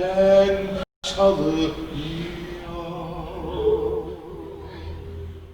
benden çalıyor.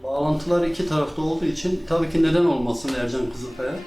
Bağlantılar iki tarafta olduğu için tabii ki neden olmasın Ercan Kızılkaya?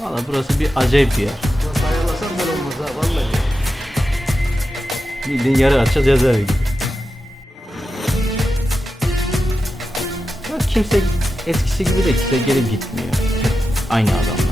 Valla burası bir acayip bir yer. Nasıl ayarlasam ben olmaz ha vallahi. Bildiğin yarı açacağız yazar gibi. Yok kimse eskisi gibi de kimse gelip gitmiyor. Hep aynı adamlar.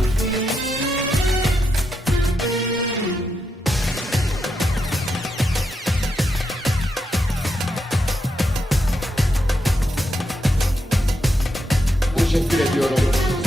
Teşekkür ediyorum.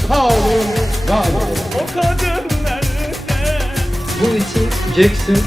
Sağ olun, var olun. Bu isim Jackson,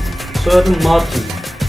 soyadım Martin.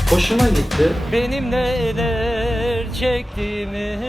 Hoşuma gitti. Benim neler çektiğimi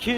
kim